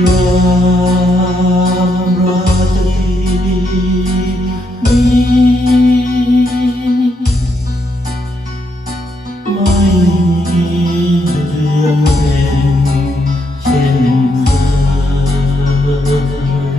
ยามราตรีนี้ไม่มีเดือนเพ็ญเช่นเคย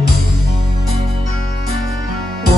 โอ้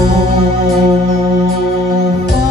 ฟ้า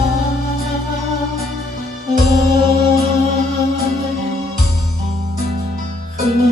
เอ๋ย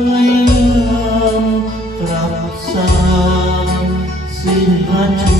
สิ้นพระชี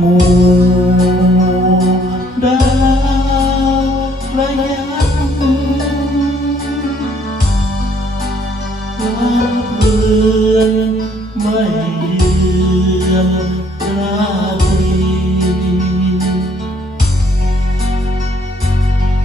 มู่ดาวระยับรับเรือนไม่เยือนราตรี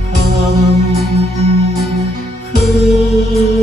คำคืน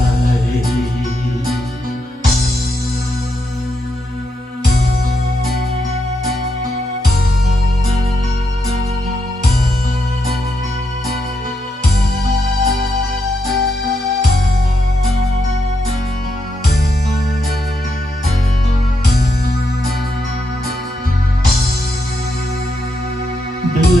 น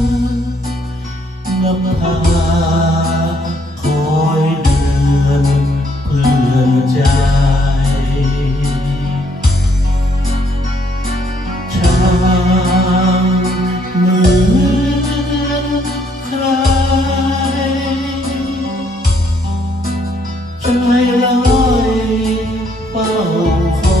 คอ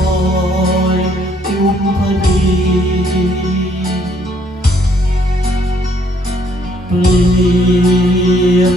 ยยุบพอดีเปลี่ยน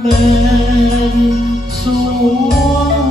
แบนสวง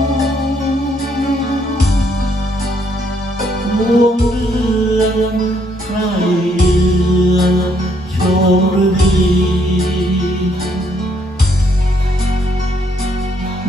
วงเดือนใครเดือนชมฤดี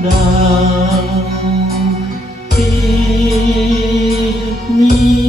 ดัง นี้